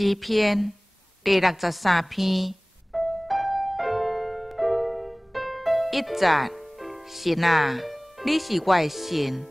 诗篇第六十三篇，一节，神啊，你是我的神，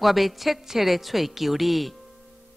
我要切切的寻求你。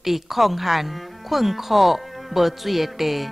伫旷旱困苦无水的地，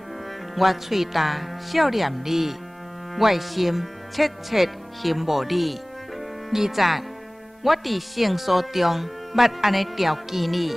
我喙焦少念你，我的心切切羡慕你。二节，我伫圣所中捌安尼调记你，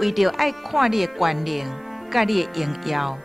为着爱看你的关联。甲你的荣耀，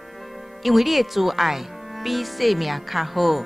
因为你的慈爱比生命较好。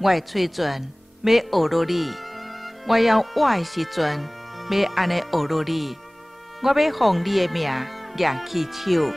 我的嘴唇要学落你，我要活的时阵要安尼学落你。我要奉你的名举起手。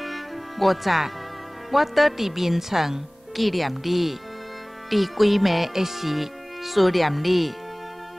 我在，我倒伫眠床纪念你，伫归暝的时思念你。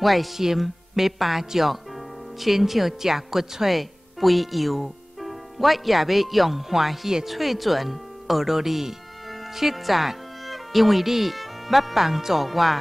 我的心要巴足，亲像食骨脆肥油。我也要用欢喜的嘴唇学落你，七节，因为你要帮助我，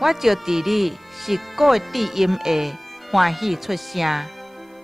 我就伫你是个低音的欢喜出声。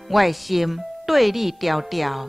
我的心对你调调，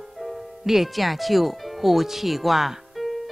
你的正手扶持我。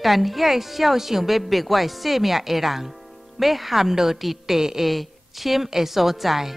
但遐少想要灭我性命的人，要陷落伫地下深的所在，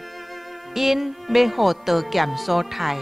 因要互刀剑所杀。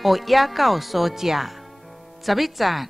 互野狗所食，十一站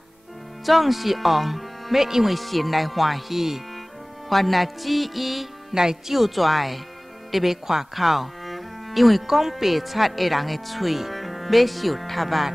总是王要因为神来欢喜，凡那旨意来救助的，特别夸口，因为讲白贼的人的嘴要受踏伐。